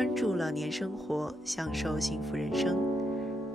关注老年生活，享受幸福人生。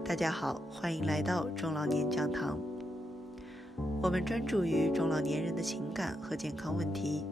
大家好，欢迎来到中老年讲堂。我们专注于中老年人的情感和健康问题。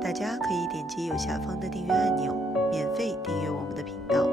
大家可以点击右下方的订阅按钮，免费订阅我们的频道。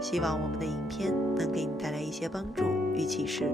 希望我们的影片能给你带来一些帮助与启示。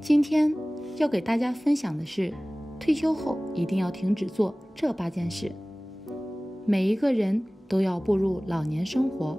今天要给大家分享的是，退休后一定要停止做这八件事。每一个人都要步入老年生活，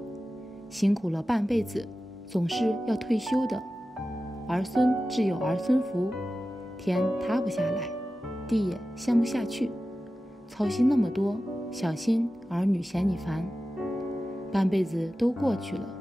辛苦了半辈子，总是要退休的。儿孙自有儿孙福，天塌不下来，地也陷不下去。操心那么多，小心儿女嫌你烦。半辈子都过去了，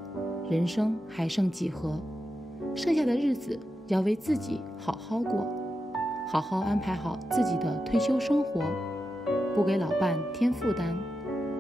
人生还剩几何？剩下的日子要为自己好好过，好好安排好自己的退休生活，不给老伴添负担，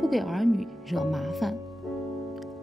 给儿女惹麻烦，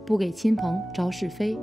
不给亲朋招是非。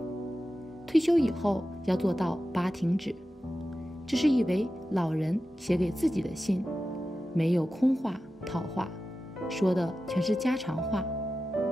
退休以后要做到八停止。这是一位老人写给自己的信，没有空话套话，说的全是家常话，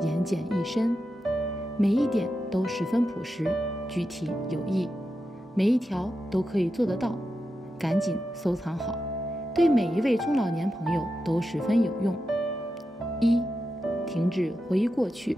言简意深，每一点都十分朴实、具体有益，每一条都可以做得到，赶紧收藏好，对每一位中老年朋友都十分有用。一，停止回忆过去，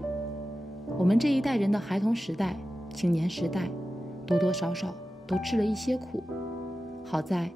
我们这一代人的孩童时代。青年时代，多多少少都吃了一些苦。好在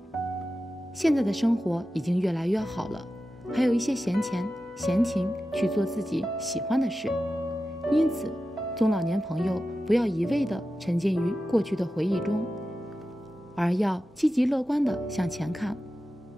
现在的生活已经越来越好了，还有一些闲钱闲情去做自己喜欢的事。因此，中老年朋友不要一味地沉浸于过去的回忆中，而要积极乐观地向前看，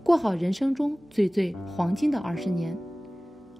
过好人生中最最黄金的二十年。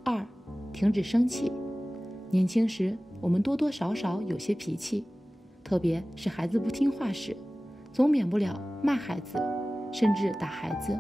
二，停止生气。年轻时，我们多多少少有些脾气。特别是孩子不听话时，总免不了骂孩子，甚至打孩子。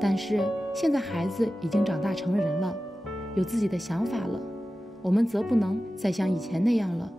但是现在孩子已经长大成人了，有自己的想法了，我们则不能再像以前那样了。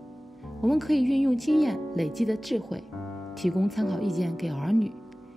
我们可以运用经验累积的智慧，提供参考意见给儿女，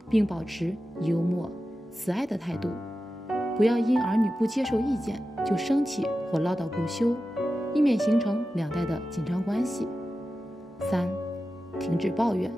并保持幽默、慈爱的态度，不要因儿女不接受意见就生气或唠叨不休，以免形成两代的紧张关系。三，停止抱怨。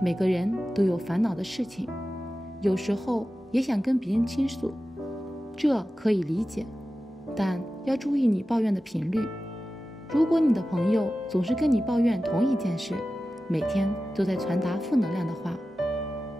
每个人都有烦恼的事情，有时候也想跟别人倾诉，这可以理解，但要注意你抱怨的频率。如果你的朋友总是跟你抱怨同一件事，每天都在传达负能量的话，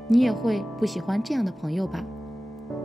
你也会不喜欢这样的朋友吧？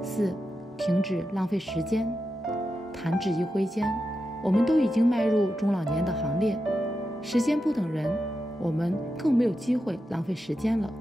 四，停止浪费时间。弹指一挥间，我们都已经迈入中老年的行列。时间不等人，我们更没有机会浪费时间了。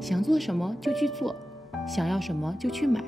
想做什么就去做，想要什么就去买，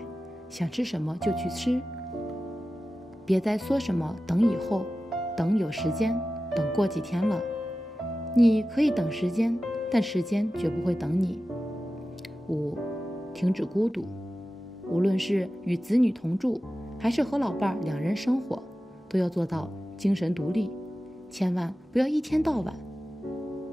想吃什么就去吃。别再说什么等以后，等有时间，等过几天了。你可以等时间，但时间绝不会等你。五，停止孤独。无论是与子女同住，还是和老伴儿两人生活，都要做到精神独立。千万不要一天到晚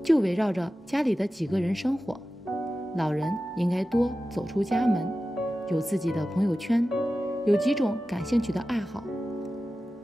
就围绕着家里的几个人生活。老人应该多走出家门，有自己的朋友圈，有几种感兴趣的爱好，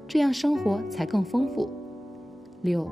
这样生活才更丰富。六，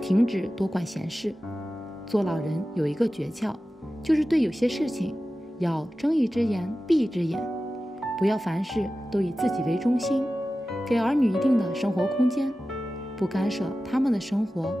停止多管闲事。做老人有一个诀窍，就是对有些事情要睁一只眼闭一只眼，不要凡事都以自己为中心，给儿女一定的生活空间。不干涉他们的生活，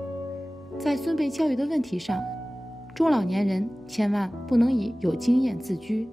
在孙辈教育的问题上，中老年人千万不能以有经验自居，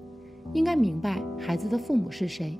应该明白孩子的父母是谁，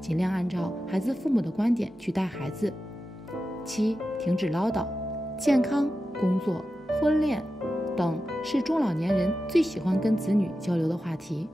尽量按照孩子父母的观点去带孩子。七，停止唠叨。健康、工作、婚恋等是中老年人最喜欢跟子女交流的话题，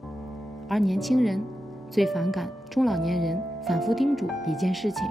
而年轻人最反感中老年人反复叮嘱一件事情，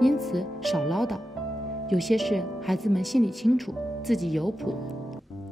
因此少唠叨。有些事孩子们心里清楚，自己有谱，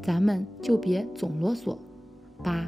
咱们就别总啰嗦。八，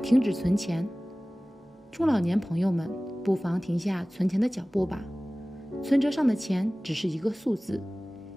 停止存钱。中老年朋友们不妨停下存钱的脚步吧，存折上的钱只是一个数字。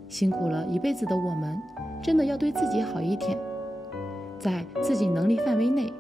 辛苦了一辈子的我们，真的要对自己好一点，在自己能力范围内，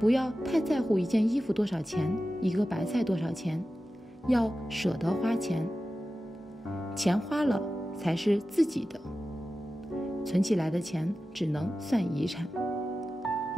不要太在乎一件衣服多少钱，一个白菜多少钱，要舍得花钱。钱花了才是自己的，存起来的钱只能算遗产。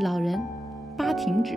老人八停止，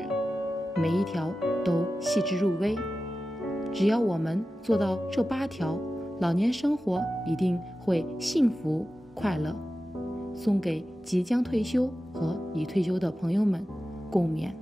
每一条都细致入微。只要我们做到这八条，老年生活一定会幸福快乐。送给即将退休和已退休的朋友们共勉。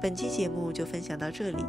本期节目就分享到这里。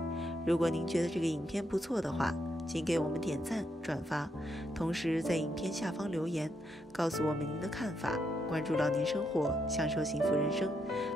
如果您觉得这个影片不错的话，请给我们点赞、转发，同时在影片下方留言，告诉我们您的看法。关注老年生活，享受幸福人生。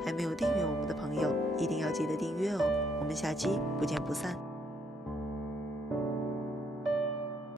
还没有订阅我们的朋友，一定要记得订阅哦。我们下期不见不散。